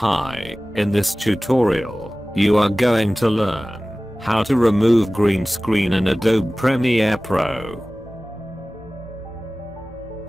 Hi, in this tutorial, you are going to learn how to remove green screen in Adobe Premiere Pro.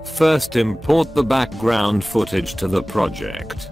First import the background footage to the project.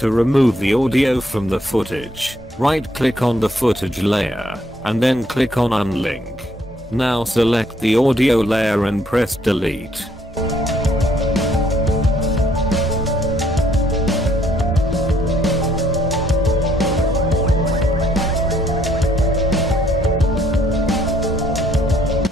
To remove the audio from the footage, right click on the footage layer, and then click on unlink. Now select the audio layer and press delete.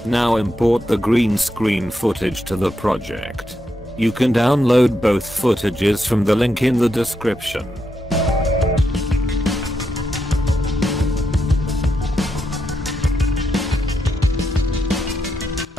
Now import the green screen footage to the project. You can download both footages from the link in the description.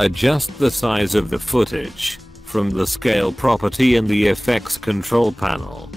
Adjust the size of the footage from the scale property in the effects control panel.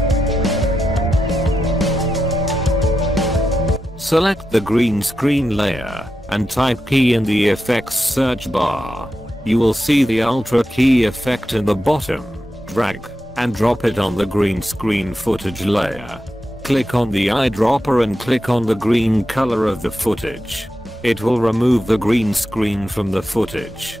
Select the green screen layer and type key in the effects search bar. You will see the ultra key effect in the bottom. Drag and drop it on the green screen footage layer. Click on the eyedropper and click on the green color of the footage. It will remove the green screen from the footage.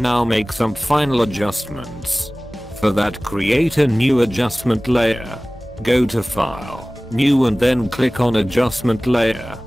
Now make some final adjustments. For that create a new adjustment layer. Go to file, new and then click on adjustment layer.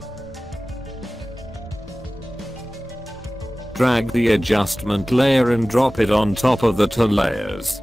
Drag the adjustment layer and drop it on top of the two layers.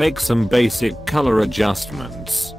Make some basic color adjustments.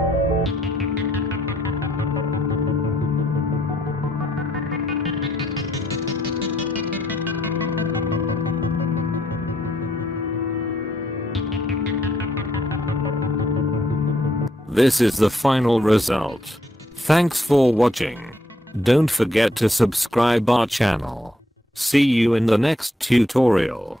This is the final result. Thanks for watching. Don't forget to subscribe our channel. See you in the next tutorial.